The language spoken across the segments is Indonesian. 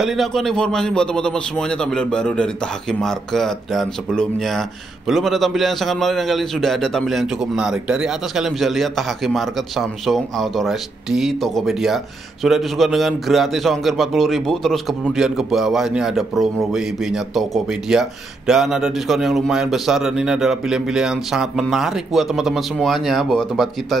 Kali ini aku akan informasi buat teman-teman semuanya tampilan baru dari Tahaki Market. Dan sebelumnya belum ada tampilan yang sangat menarik dan kali ini sudah ada tampilan yang cukup menarik. Dari atas kalian bisa lihat Tahaki Market Samsung Autorest di Tokopedia. Sudah disukai dengan gratis ongkir 40.000 terus kemudian ke bawah ini ada promo WIB-nya Tokopedia. Dan ada diskon yang lumayan besar dan ini adalah pilihan-pilihan sangat menarik buat teman-teman semuanya bahwa tempat kita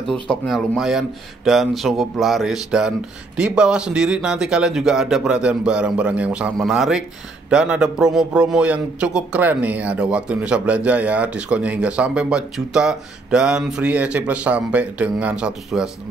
itu stoknya lumayan dan cukup laris. Dan di bawah sendiri nanti kalian juga ada perhatian baru barang-barang yang sangat menarik dan ada promo-promo yang cukup keren nih. Ada waktu Indonesia belanja ya, diskonnya hingga sampai 4 juta dan free EC Plus sampai dengan 12500.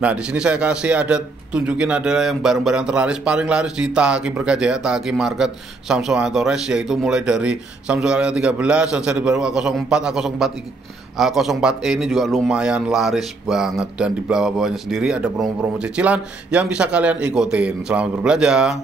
Nah, di sini saya kasih ada tunjukin adalah yang barang-barang terlaris paling laris di Tahaki Berkajaya, Tahaki Market Samsung Atores yaitu mulai dari Samsung A13 dan seri baru A04, A04 A04e ini juga lumayan laris banget dan di bawah-bawahnya sendiri ada promo-promo cicilan yang bisa kalian ikutin. Selamat berbelanja.